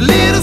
The little